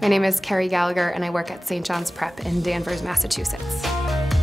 My name is Kerry Gallagher and I work at St. John's Prep in Danvers, Massachusetts.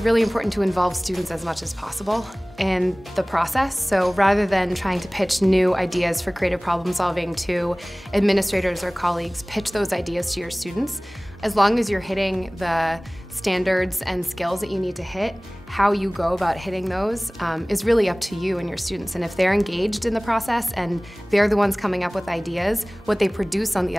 It's really important to involve students as much as possible in the process. So rather than trying to pitch new ideas for creative problem solving to administrators or colleagues, pitch those ideas to your students. As long as you're hitting the standards and skills that you need to hit, how you go about hitting those um, is really up to you and your students. And if they're engaged in the process and they're the ones coming up with ideas, what they produce on the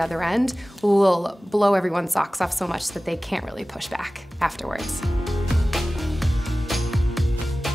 other end will blow everyone's socks off so much that they can't really push back afterwards.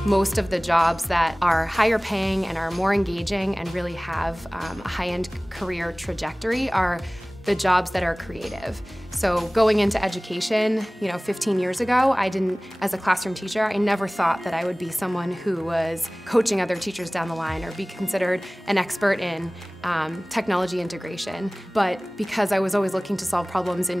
Most of the jobs that are higher paying and are more engaging and really have um, a high-end career trajectory are the jobs that are creative. So going into education, you know, 15 years ago, I didn't, as a classroom teacher, I never thought that I would be someone who was coaching other teachers down the line or be considered an expert in um, technology integration. But because I was always looking to solve problems in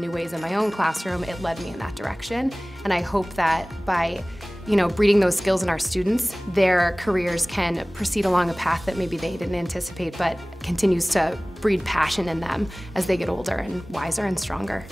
new ways in my own classroom, it led me in that direction. And I hope that by you know, breeding those skills in our students, their careers can proceed along a path that maybe they didn't anticipate, but continues to breed passion in them as they get older and wiser and stronger.